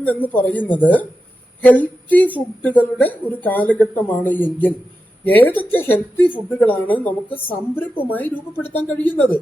കാലഘട്ടം എന്ന് പറയുന്നത് ഹെൽത്തി ഫുഡുകളുടെ ഒരു കാലഘട്ടമാണ് എങ്കിൽ ഏതൊക്കെ ഹെൽത്തി ഫുഡുകളാണ് നമുക്ക് സംരംഭമായി രൂപപ്പെടുത്താൻ കഴിയുന്നത്?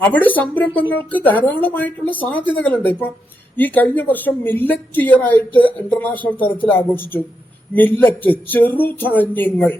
അവിടെ സംരംഭങ്ങൾക്ക് ധാരാളമായിട്ടുള്ള സാധ്യതകളുണ്ട്. ഇപ്പൊ ഈ കഴിഞ്ഞ വർഷം മില്ലറ്റ് ഇയർ ആയിട്ട് ഇന്റർനാഷണൽ തലത്തിൽ ആഘോഷിച്ചു. മില്ലറ്റ് ചെറുധാന്യങ്ങൾ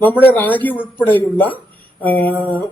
നമ്മുടെ റാഗി ഉൾപ്പെടെയുള്ള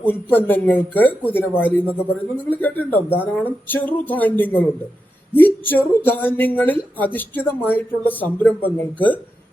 ഉൽപ്പന്നങ്ങൾക്ക് കുതിരവാരി എന്നൊക്കെ പറയുന്നത് നിങ്ങൾ കേട്ടിട്ടുണ്ടാവും. ധാരാളം ചെറുധാന്യങ്ങളുണ്ട് ഈ ചെറുധാന്യങ്ങളിൽ അധിഷ്ഠിതമായിട്ടുള്ള സംരംഭങ്ങൾക്ക്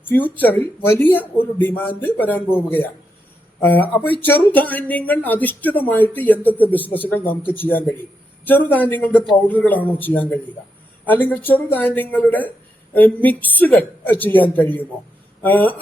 ഫ്യൂച്ചറിൽ വലിയ ഒരു ഡിമാൻഡ് വരാൻ പോവുകയാണ്. അപ്പോൾ അപ്പൊ ഈ ചെറുധാന്യങ്ങൾ അധിഷ്ഠിതമായിട്ട് എന്തൊക്കെ ബിസിനസ്സുകൾ നമുക്ക് ചെയ്യാൻ കഴിയും? ചെറുധാന്യങ്ങളുടെ പൗഡറുകളാണോ ചെയ്യാൻ കഴിയുക? അല്ലെങ്കിൽ ചെറുധാന്യങ്ങളുടെ മിക്സുകൾ ചെയ്യാൻ കഴിയുമോ?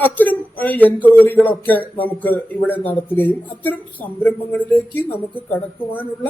അത്തരം എൻക്വയറികളൊക്കെ നമുക്ക് ഇവിടെ നടത്തുകയും അത്തരം സംരംഭങ്ങളിലേക്ക് നമുക്ക് കടക്കുവാനുള്ള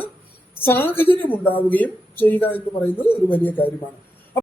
സാഹചര്യം ഉണ്ടാവുകയും ചെയ്യുക എന്ന് പറയുന്നത് ഒരു വലിയ കാര്യമാണ്.